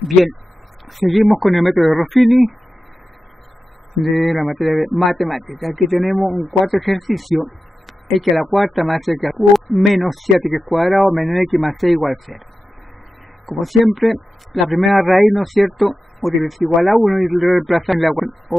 Bien, seguimos con el método de Ruffini de la materia de matemática. Aquí tenemos un cuarto ejercicio, x a la cuarta más x al cubo menos 7x cuadrado menos x más 6 igual a 0. Como siempre, la primera raíz, ¿no es cierto?, utiliza igual a 1 y reemplazar la o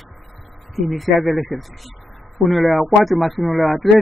inicial del ejercicio. 1 elevado a 4 más 1 elevado a 3,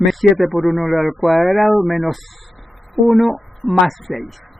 menos 7 por 1 elevado al cuadrado, menos 1 más 6.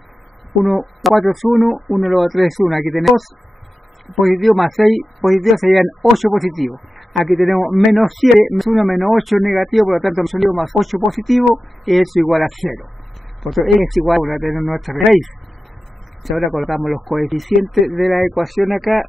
1, 4 es 1, 1 elevado a 3 es 1. Aquí tenemos 2 positivo más 6 positivo serían 8 positivos. Aquí tenemos menos 7, menos 1 menos 8 negativo, por lo tanto salió más 8 positivo, y eso igual a 0. Por tanto, es igual a tener nuestra raíz. Ahora colocamos los coeficientes de la ecuación acá,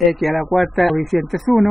x a la cuarta, coeficiente es 1,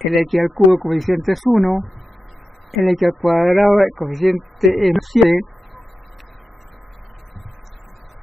el x al cubo, coeficiente es 1, el x al cuadrado, el coeficiente es 7,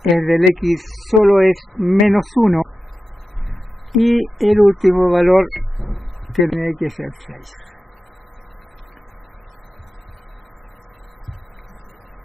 el del x solo es menos 1, y el último valor que tiene que ser 6.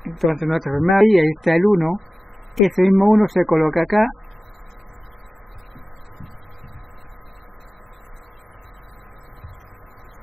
Entonces nuestra primera y ahí está el 1, ese mismo 1 se coloca acá.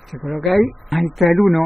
Se coloca ahí, ahí está el 1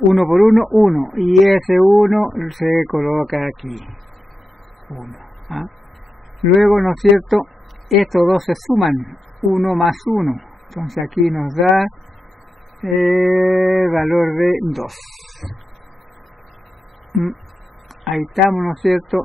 1 por 1, 1 y ese 1 se coloca aquí 1 ¿ah? luego, ¿no es cierto? estos dos se suman 1 más 1 entonces aquí nos da el valor de 2 ahí estamos, ¿no es cierto?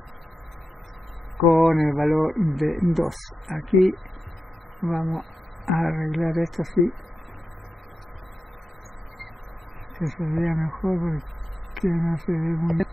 Con el valor de 2. Aquí vamos a arreglar esto así. Que se vea mejor porque no se ve muy bien.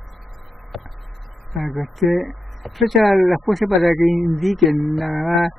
Para que usted fecha las puse para que indiquen nada más,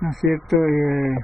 ¿no es cierto? Eh,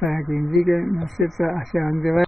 para que indiquen, ¿no es cierto?, hacia dónde va.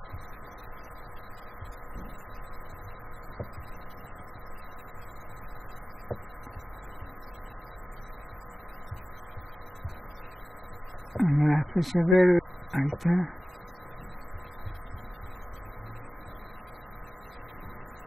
Flecha verde, ahí está.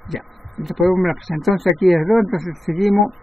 Ya, después la entonces aquí es 2, entonces seguimos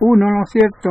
1, ¿no es cierto?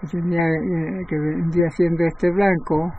Que eh, que vendría siendo este blanco,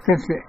Entonces,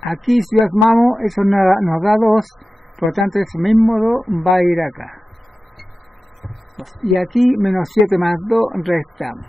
aquí si asmamos, eso nos da 2, por lo tanto ese mismo 2 va a ir acá. Y aquí menos 7 más 2 restamos.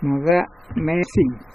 Nos da menos 5.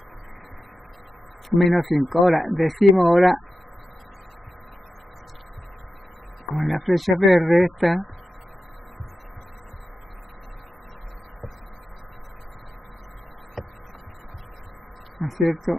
Menos 5. Ahora, decimos ahora con la flecha verde esta ¿no es cierto?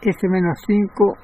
Este menos 5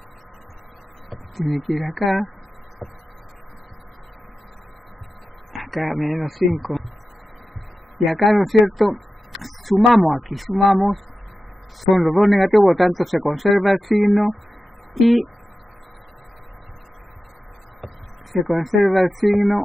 tiene que ir acá, acá menos 5, y acá, ¿no es cierto? Sumamos aquí, sumamos, son los dos negativos, por lo tanto se conserva el signo y se conserva el signo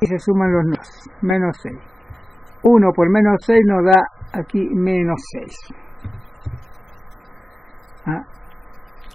y se suman los dos, menos 6. 1 por menos 6 nos da aquí menos 6. ¿Ah?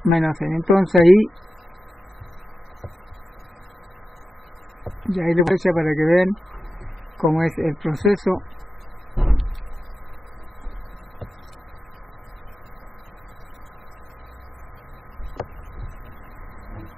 Menos 6. Entonces ahí, ya ahí lo voy a para que vean cómo es el proceso.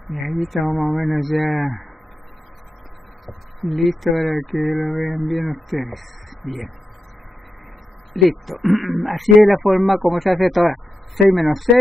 Y ahí estamos más o menos ya Listo para que lo vean bien ustedes. Bien. Listo. Así es la forma como se hace toda. 6 menos 6,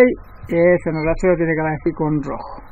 eso no lo tiene que aparecer con rojo.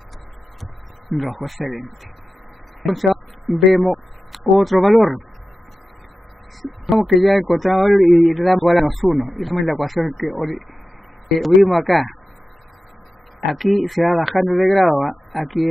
Rojo, excelente. Entonces vemos otro valor. Vamos que ya encontramos y le damos igual a los 1. Y es la ecuación que vimos acá. Aquí se va bajando de grado. Aquí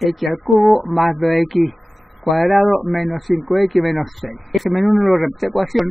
x al cubo más 2x cuadrado menos 5x menos 6. Ese menos 1 lo repite ecuación,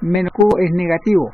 menos q es negativo,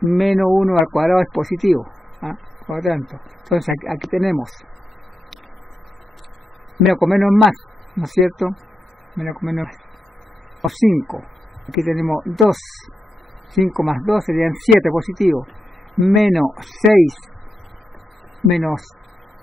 menos 1 al cuadrado es positivo. ¿ah? Por lo tanto, entonces aquí, tenemos menos con menos más, ¿no es cierto? Menos con menos más. 5. Aquí tenemos 2. 5 más 2 serían 7 positivo. Menos 6 menos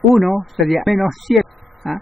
1 sería menos 7. ¿ah?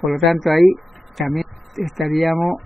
Por lo tanto ahí también estaríamos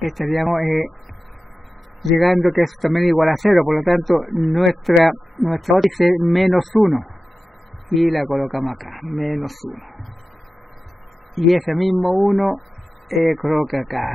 estaríamos eh, llegando que es también igual a 0, por lo tanto nuestra nuestra es menos 1 y la colocamos acá, menos 1 y ese mismo 1 eh, coloca acá.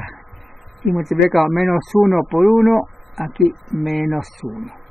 Y multiplicamos menos 1 por 1 aquí menos 1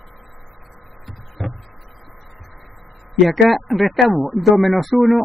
y acá restamos 2 menos 1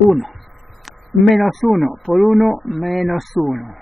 1 menos 1 por 1 menos 1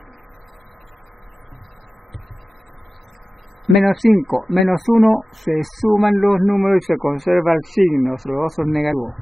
menos 5, menos 1, se suman los números y se conserva el signo, los dos son negativos,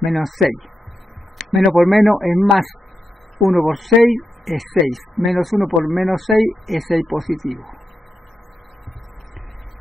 menos 6. Menos por menos es más, 1 por 6 es 6, menos 1 por menos 6 es 6 positivo.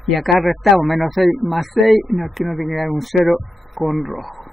Y acá restamos menos 6 más 6, no, aquí no tiene que dar un 0 con rojo.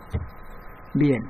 Bien,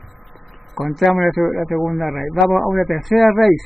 encontramos la, la segunda raíz. Vamos a una tercera raíz.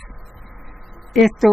Esto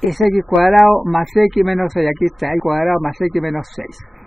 es x cuadrado más x menos 6. Aquí está, x cuadrado más x menos 6.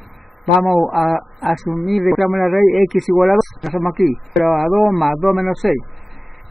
Vamos a asumir, recordamos la raíz x igual a 2, lo hacemos aquí. Pero a 2 más 2 menos 6.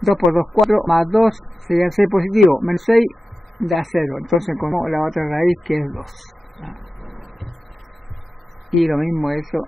2 por 2, 4, más 2 sería 6 positivo, menos 6 da 0. Entonces como la otra raíz que es 2. Y lo mismo eso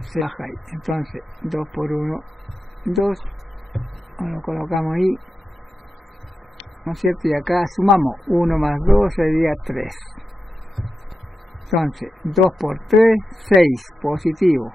se baja ahí. Entonces 2 por 1, 2. Lo colocamos ahí ¿no es cierto? Y acá sumamos 1 más 2 sería 3. Entonces, 2 por 3, 6, positivo.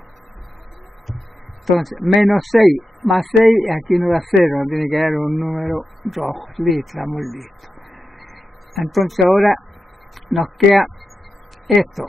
Entonces, menos 6 más 6, aquí no da 0, no tiene que dar un número rojo. Listo, estamos listos. Entonces ahora nos queda esto,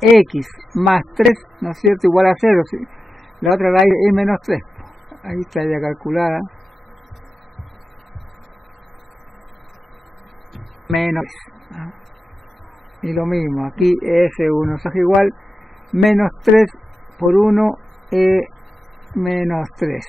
x más 3, ¿no es cierto? Igual a 0. La otra raíz es menos 3. Ahí está ya calculada. menos y lo mismo aquí S1 es igual menos 3 por 1 E menos 3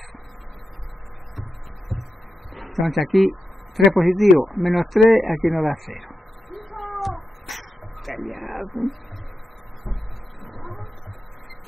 entonces aquí 3 positivo menos 3 aquí nos da 0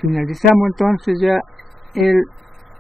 finalizamos entonces ya el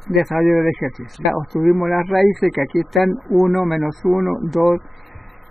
desarrollo del ejercicio. Ya obtuvimos las raíces que aquí están 1 menos 1 2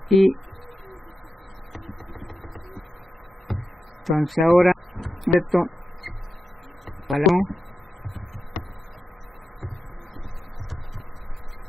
y entonces ahora esto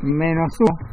menos 1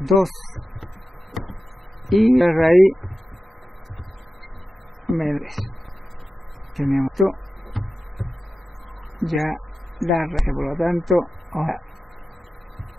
2 y la raíz menos tenemos esto. Ya la raíz por lo tanto.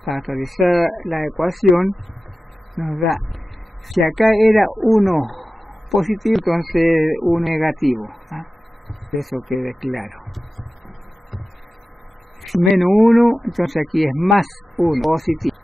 Para actualizar la ecuación nos da, si acá era 1 positivo, entonces 1 negativo. ¿ah? Eso quede claro. Menos 1, entonces aquí es más 1 positivo.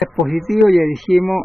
Es positivo, ya dijimos,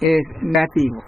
es negativo.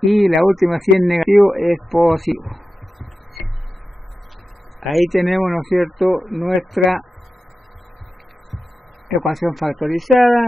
Y la última, si es negativo, es positivo. Ahí tenemos, ¿no cierto?, nuestra ecuación factorizada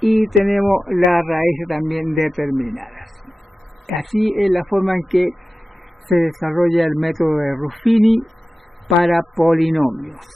y tenemos las raíces también determinadas. Así es la forma en que se desarrolla el método de Ruffini para polinomios.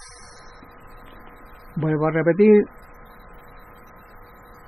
Vuelvo a repetir,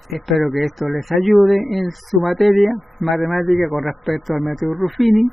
espero que esto les ayude en su materia matemática con respecto al método Ruffini.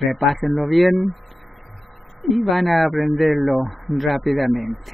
Repásenlo bien, y van a aprenderlo rápidamente.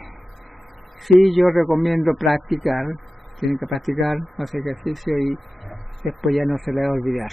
Sí, yo recomiendo practicar, tienen que practicar los ejercicios y después ya no se les va a olvidar.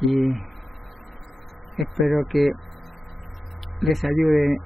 Y espero que les ayude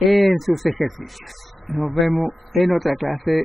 en sus ejercicios. Nos vemos en otra clase.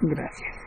Gracias.